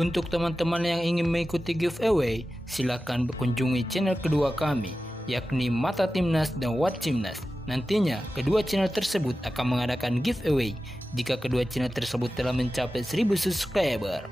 Untuk teman-teman yang ingin mengikuti giveaway, silakan berkunjungi channel kedua kami, yakni Mata Timnas dan Wat Timnas. Nantinya, kedua channel tersebut akan mengadakan giveaway jika kedua channel tersebut telah mencapai 1000 subscriber.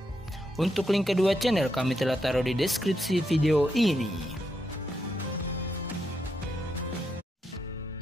Untuk link kedua channel kami telah taruh di deskripsi video ini.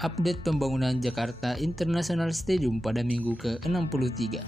Update pembangunan Jakarta International Stadium pada minggu ke-63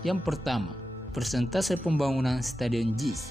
Yang pertama, persentase pembangunan Stadion JIS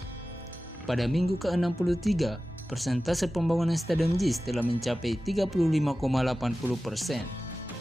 Pada minggu ke-63, persentase pembangunan Stadion JIS telah mencapai 35,80%,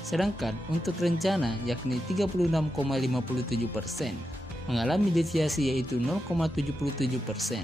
sedangkan untuk rencana yakni 36,57%, mengalami deviasi yaitu 0,77%.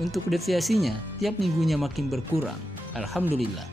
Untuk deviasinya, tiap minggunya makin berkurang, Alhamdulillah.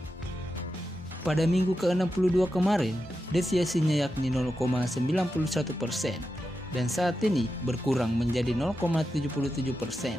Pada minggu ke-62 kemarin, deviasinya yakni 0,91 persen dan saat ini berkurang menjadi 0,77 persen.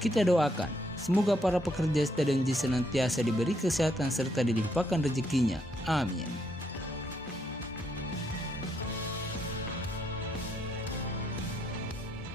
Kita doakan, semoga para pekerja Stadion J senantiasa diberi kesehatan serta dilimpahkan rezekinya. Amin.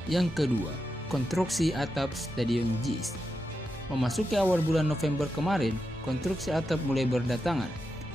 Yang kedua, konstruksi atap Stadion JIS. Memasuki awal bulan November kemarin, konstruksi atap mulai berdatangan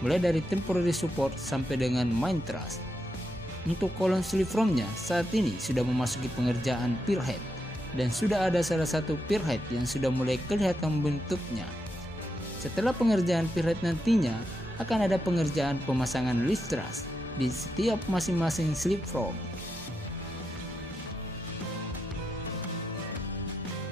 mulai dari temporary support sampai dengan main truss. Untuk kolon sleeve roomnya saat ini sudah memasuki pengerjaan pierhead dan sudah ada salah satu pierhead yang sudah mulai kelihatan bentuknya. Setelah pengerjaan pierhead nantinya akan ada pengerjaan pemasangan lift truss di setiap masing-masing sleeve room.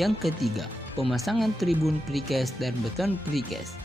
Yang ketiga, pemasangan tribun precast dan beton precast.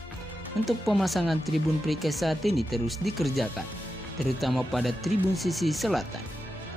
Untuk pemasangan tribun precast saat ini terus dikerjakan, terutama pada tribun sisi selatan.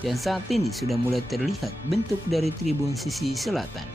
Dan saat ini sudah mulai terlihat bentuk dari tribun sisi selatan.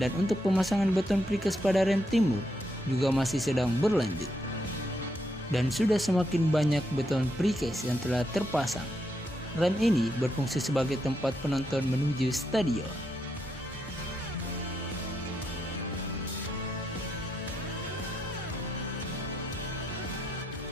Dan untuk pemasangan beton precast pada rem timur juga masih sedang berlanjut. Dan sudah semakin banyak beton precast yang telah terpasang. Rem ini berfungsi sebagai tempat penonton menuju stadion.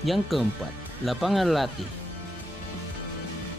Yang keempat, lapangan latih.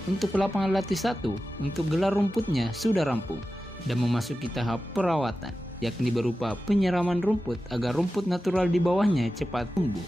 Untuk lapangan latih satu, untuk gelar rumputnya sudah rampung dan memasuki tahap perawatan, yakni berupa penyiraman rumput agar rumput natural di bawahnya cepat tumbuh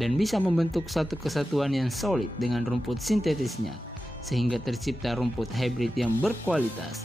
dan bisa membentuk satu kesatuan yang solid dengan rumput sintetisnya, sehingga tercipta rumput hybrid yang berkualitas.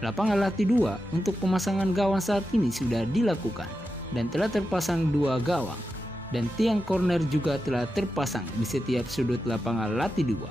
Lapangan latih dua untuk pemasangan gawang saat ini sudah dilakukan dan telah terpasang dua gawang dan tiang corner juga telah terpasang di setiap sudut lapangan latih dua.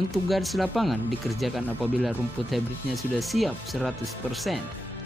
Untuk garis lapangan dikerjakan apabila rumput hybridnya sudah siap 100%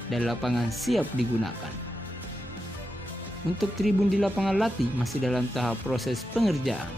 dan lapangan siap digunakan. Untuk tribun di lapangan latih masih dalam tahap proses pengerjaan.